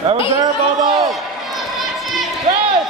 That was there, Bobo. Yes.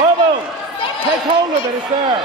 Bobo, take hold of it. It's there.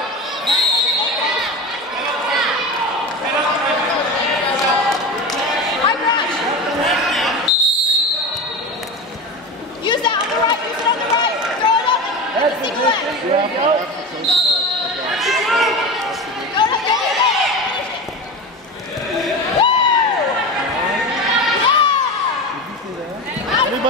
Use that on the right, use it on the right. Throw it up. Leg. position. Yeah. Go ahead, go ahead.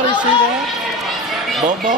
Anybody see that? Bobo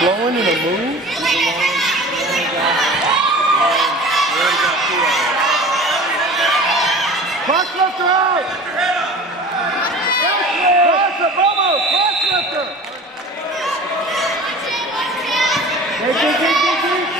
flowing in a move. Cross lifter out. Cross it, Bobo. Cross lifter. Dig.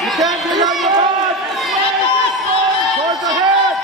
You can't dig on your butt. Towards the head.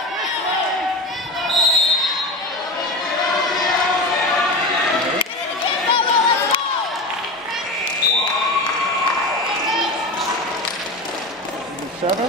Seven,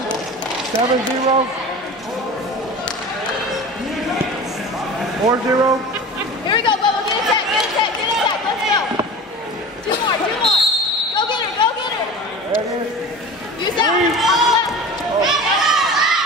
seven zero, four zero. Here we go, Bubba. Get attack, get attack, get attack. Let's go. Two more, two more. Go get her, go get her. There it is. Use that one on the left.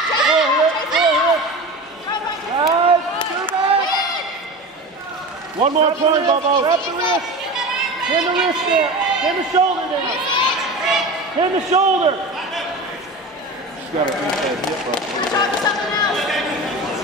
Chase Four it, hit, chase four it. hit. Right, right, Guys, two back. One more point, Bobo. Wrap the wrist. Pin the wrist there. Pin the shoulder down. Pin the shoulder.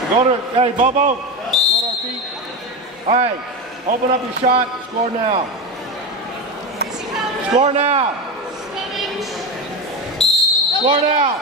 Go to, hey, Bobo. Go to our feet. All right. Open up your shot. Score now. Score now. Score now.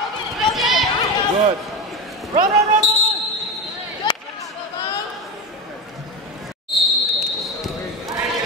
Good. Run, run, run, run.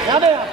Now down.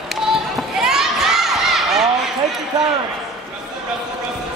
Oh, take your time.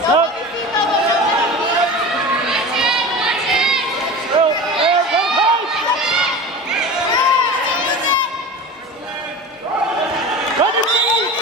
Don't let your feet, Bubba. Don't let your feet. Go, there, go, post. Run your feet.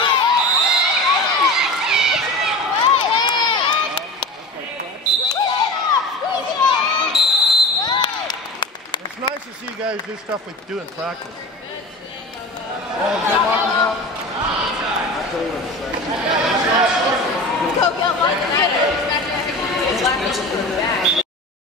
It's nice to see you guys do stuff we do in practice.